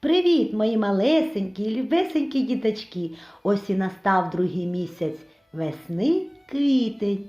Привіт, мої малесенькі, любесенькі діточки. Ось і настав другий місяць весни квітень.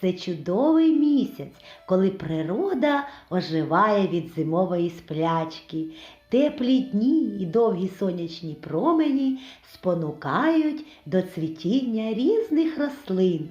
Це чудовий місяць, коли природа оживає від зимової сплячки. Теплі дні і довгі сонячні промені спонукають до цвітіння різних рослин.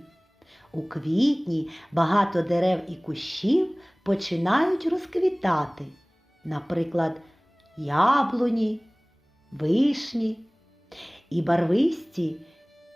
У квітні багато дерев і кущів починають розквітати. Наприклад, яблуні, вишні і барвисті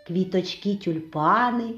квіточки тюльпани,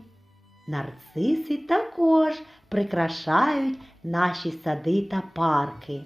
нарциси також прикрашають наші сади та парки.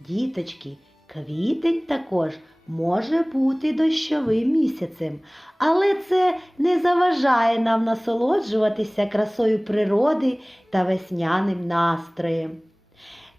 Діточки, квітень також може бути дощовим місяцем, але це не заважає нам насолоджуватися красою природи та весняним настроєм.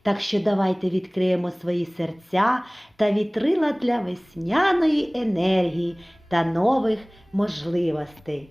Так що давайте відкриємо свої серця та вітрила для весняної енергії та нових можливостей.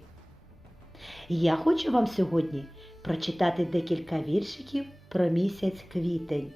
Я хочу вам сьогодні прочитати декілька віршиків про місяць квітень.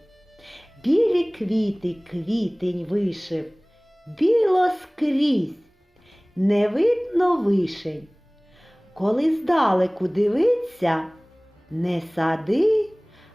Білі квіти квітень вишив, біло скрізь, не видно вишень. Коли здалеку дивиться, не сади,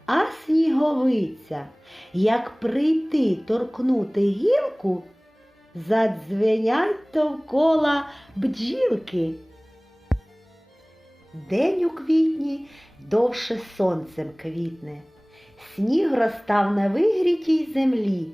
а сніговиця. Як прийти торкнути гілку, задзвенять довкола бджілки. День у квітні довше сонцем квітне, сніг розстав на вигрітій землі.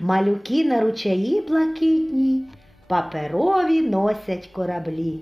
Малюки на ручаї блакитні, паперові носять кораблі.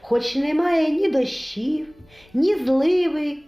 Хоч немає ні дощів, ні зливи,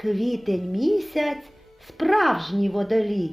квітень місяць справжній водолій.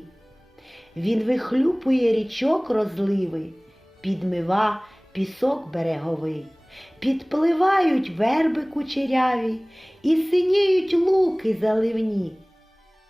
Він вихлюпує річок розливи, підмива пісок береговий, підпливають верби кучеряві і синіють луки заливні.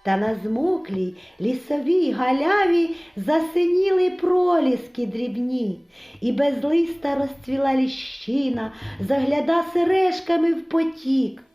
Та на змоклій лісовій галяві засиніли проліски дрібні, і без листа розцвіла ліщина, загляда сережками в потік.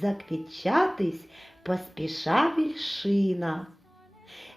Заквітчатись поспіша вільшина.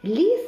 Ліс,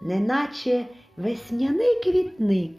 неначе весняний квітник.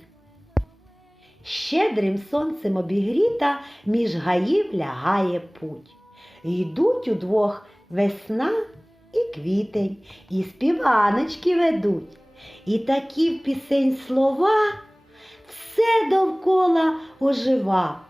Щедрим сонцем обігріта між гаїв лягає путь. Йдуть удвох весна і квітень, і співаночки ведуть. І такі в пісень слова все довкола ожива.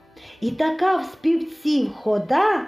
І така в співців хода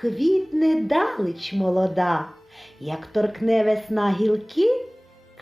квітне далеч молода. Як торкне весна гілки,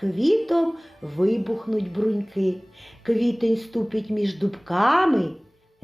квітом вибухнуть бруньки. Квітень ступить між дубками,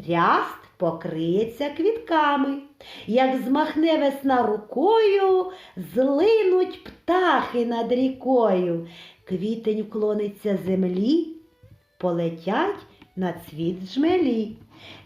ряст покриється квітками. Як змахне весна рукою, злинуть птахи над рікою. Квітень вклониться землі, полетять на цвіт жмелі.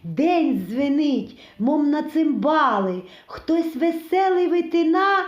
День дзвенить, мов на цимбали, хтось веселий витина.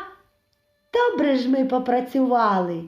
Добре ж ми попрацювали,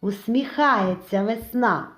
усміхається весна.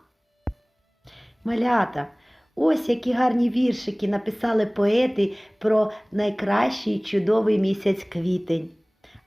Малята, ось які гарні віршики написали поети про найкращий чудовий місяць квітень.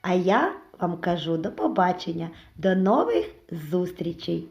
А я вам кажу до побачення, до нових зустрічей!